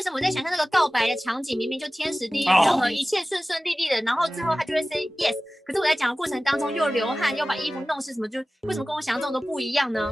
为什么我在想象那个告白的场景，明明就天时地利哦人和，一切顺顺利利的，然后最后他就会 say yes，可是我在讲的过程当中又流汗，又把衣服弄湿，什么就为什么跟我想象中的不一样呢？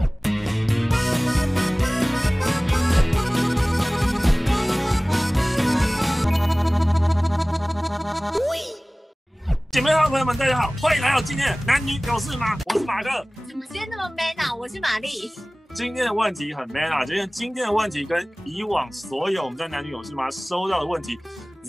姐妹花朋友们，大家好，欢迎来到今天的男女有事吗？我是马克。怎么今天那么 man 啊？我是玛丽。今天的问题很 man 啊，今天今天的问题跟以往所有我们在男女有事吗收到的问题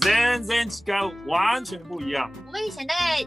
，zen zen 该完全不一样。我们以前大概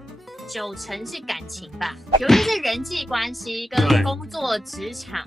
九成是感情吧，有一些是人际关系跟工作职场。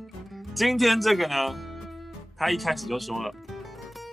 今天这个呢，他一开始就说了，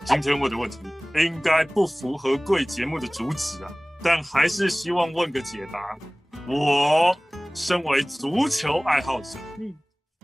今天问的问题应该不符合贵节目的主旨啊，但还是希望问个解答。我身为足球爱好者，嗯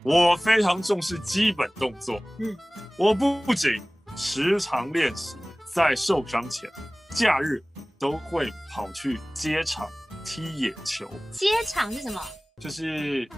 我非常重视基本动作，嗯，我不不仅时常练习，在受伤前，假日都会跑去街场踢野球，街场是什么？就是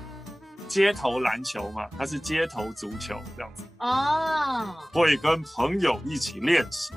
街头篮球嘛，它是街头足球这样子。哦，会跟朋友一起练习，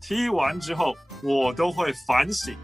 踢完之后，我都会反省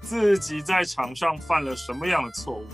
自己在场上犯了什么样的错误，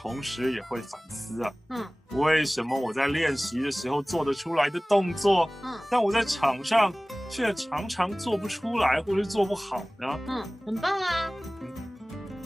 同时也会反思啊，嗯为什么我在练习的时候做得出来的动作，嗯但我在场上却常常做不出来，或是做不好呢？嗯，很棒啊。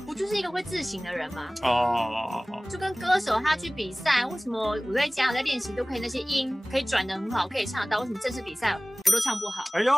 不就是一个会自省的人吗？哦哦哦，就跟歌手他去比赛，为什么我在家我在练习都可以那些音可以转的很好，可以唱得到？为什么正式比赛我都唱不好？哎呦。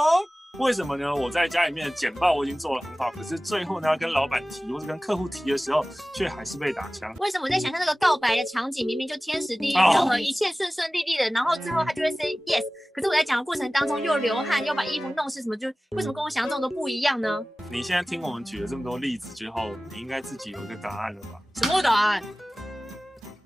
为什么呢？我在家里面的简报我已经做了很好，可是最后呢，要跟老板提或者跟客户提的时候，却还是被打枪。为什么我在想象那个告白的场景，明明就天时地利哦人和，一切顺顺利利的，然后最后他就会 say yes，可是我在讲的过程当中又流汗，又把衣服弄湿，什么就为什么跟我想象中都不一样呢？你现在听我们举了这么多例子之后，你应该自己有一个答案了吧？什么答案？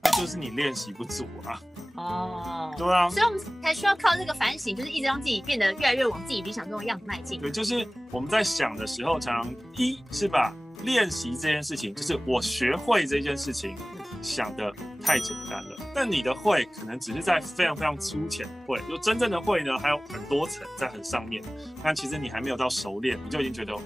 那就是你练习不足啊。哦，对啊，所以我们才需要靠这个反省，就是一直让自己变得越来越往自己理想中的样子迈进。对，就是我们在想的时候，常常一是把练习这件事情，就是我学会这件事情，想的太简单了。但你的会可能只是在非常非常粗浅的会，就真正的会呢，还有很多层在很上面。但其实你还没有到熟练，你就已经觉得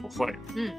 不会了。嗯，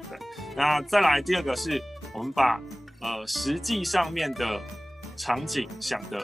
那再来第二个是我们把呃实际上面的场景想的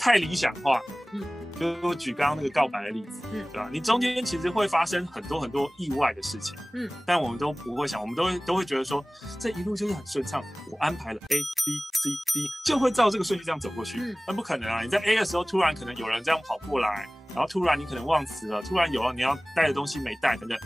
太理想化，嗯，就举刚刚那个告白的例子，嗯对吧？你中间其实会发生很多很多意外的事情，嗯，但我们都不会想，我们都会都会觉得说这一路就是很顺畅，我安排了 A B C D 就会照这个顺序这样走过去，嗯那不可能啊！你在 A 的时候突然可能有人这样跑过来，然后突然你可能忘词了，突然有了你要带的东西没带等等。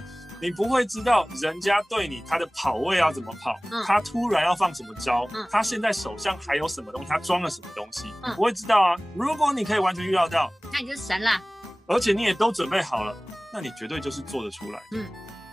你不会知道人家对你他的跑位要怎么跑，嗯他突然要放什么招，嗯他现在手上还有什么东西，他装了什么东西，嗯你不会知道啊。如果你可以完全预料到，那你就是神啦。而且你也都准备好了，那你绝对就是做得出来。嗯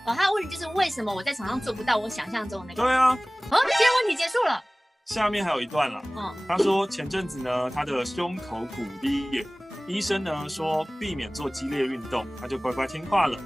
哦，他的问题就是为什么我在场上做不到我想象中的那个？对啊，哦，今天问题结束了。下面还有一段了。嗯他说前阵子呢，他的胸口骨裂，医生呢说避免做激烈运动，他就乖乖听话了。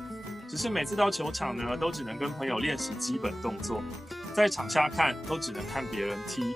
只是每次到球场呢，都只能跟朋友练习基本动作，在场下看都只能看别人踢。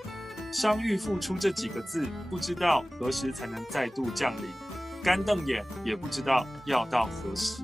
伤愈复出这几个字，不知道何时才能再度降临。干瞪眼，也不知道要到何时。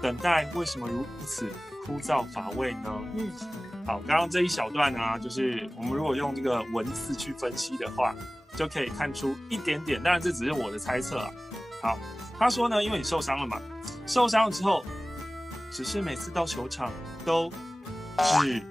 等待为什么如此枯燥乏味呢？嗯好，刚刚这一小段呢，就是我们如果用这个文字去分析的话，就可以看出一点点。当然，这只是我的猜测啊。好，他说呢，因为你受伤了嘛，受伤了之后，只是每次到球场都只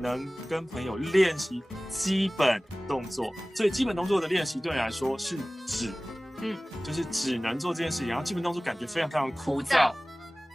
能跟朋友练习基本动作，所以基本动作的练习对你来说是只，嗯，就是只能做这件事情，然后基本动作感觉非常非常枯燥。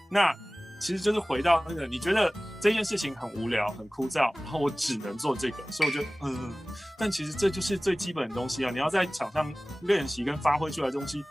那其实就是回到那个，你觉得这件事情很无聊、很枯燥，然后我只能做这个，所以我就嗯，但其实这就是最基本的东西啊！你要在场上练习跟发挥出来的东西，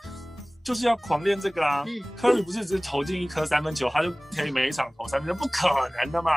就是要狂练这个啊。嗯科里不是只是投进一颗三分球，他就可以每一场投三分球，不可能的嘛！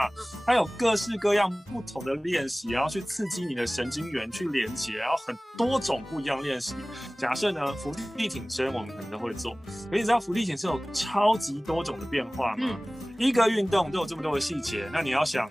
他有各式各样不同的练习，然后去刺激你的神经元去连接，然后很多种不一样练习。假设呢，伏地挺身我们可能都会做，可是你知道伏地挺身有超级多种的变化吗？嗯一个运动都有这么多的细节，那你要想，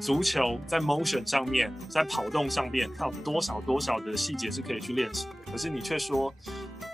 足球在 motion 上面，在跑动上面，它有多少多少的细节是可以去练习的。可是你却说，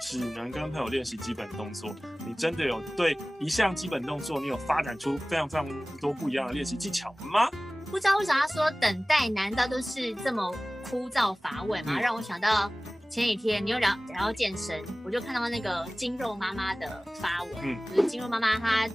只能跟朋友练习基本动作。你真的有对一项基本动作，你有发展出非常非常多不一样的练习技巧吗？不知道为啥他说等待难道就是这么枯燥乏味吗？让我想到前几天你又聊聊到健身，我就看到那个筋肉妈妈的发文，嗯就是筋肉妈妈她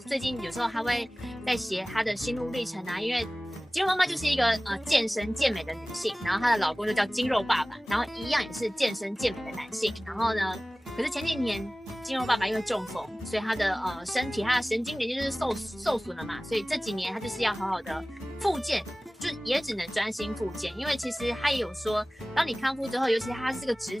最近有时候她会在写她的心路历程啊，因为肌肉妈妈就是一个呃健身健美的女性，然后她的老公就叫肌肉爸爸，然后一样也是健身健美的男性，然后呢，可是前几年肌肉爸爸因为中风，所以他的呃身体他的神经连接就是受受损了嘛，所以这几年他就是要好好的复健，就也只能专心复健，因为其实他也有说，当你康复之后，尤其他是个职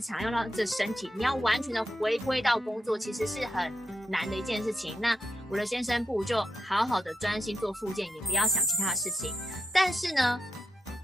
场，要让这身体你要完全的回归到工作，其实是很难的一件事情。那我的先生部就好好的专心做复健，也不要想其他的事情。但是呢，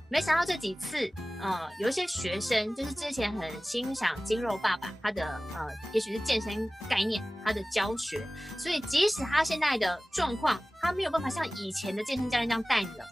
没想到这几次，呃，有一些学生就是之前很欣赏肌肉爸爸他的呃，也许是健身概念，他的教学，所以即使他现在的状况，他没有办法像以前的健身教练这样带你了，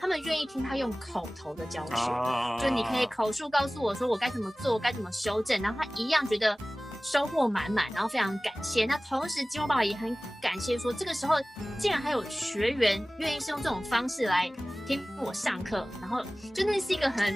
他们愿意听他用口头的教学。啊就你可以口述告诉我说我该怎么做，该怎么修正，然后他一样觉得收获满满，然后非常感谢。那同时，金肉爸爸也很感谢说，这个时候竟然还有学员愿意是用这种方式来听我上课，然后就那是一个很。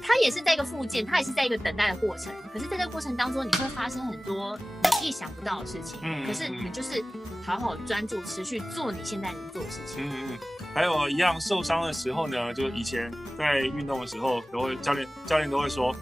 他也是在一个附件，他也是在一个等待的过程。可是，在这个过程当中，你会发生很多你意想不到的事情。嗯可是你就是好好专注，持续做你现在能做的事情。嗯嗯嗯，还有一样受伤的时候呢，就以前在运动的时候，都会教练教练都会说，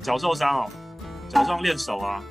脚受伤哦，脚上练手啊，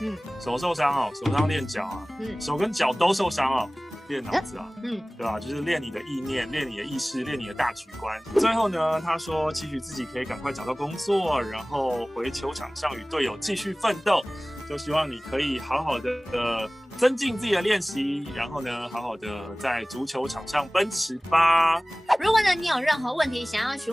嗯。手受伤哦，手上练脚啊，嗯。手跟脚都受伤哦，练脑子啊，嗯，对吧？就是练你的意念，练你的意识，练你的大局观。最后呢，他说期许自己可以赶快找到工作，然后回球场上与队友继续奋斗。就希望你可以好好的呃增进自己的练习，然后呢，好好的在足球场上奔驰吧。如果呢你有任何问题想要询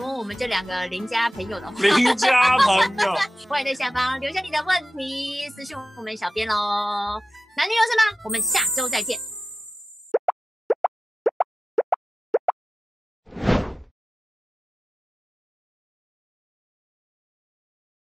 问我们这两个邻家朋友的话，邻家朋友，欢迎在下方留下你的问题，私信我们小编喽。男女有事吗？我们下周再见，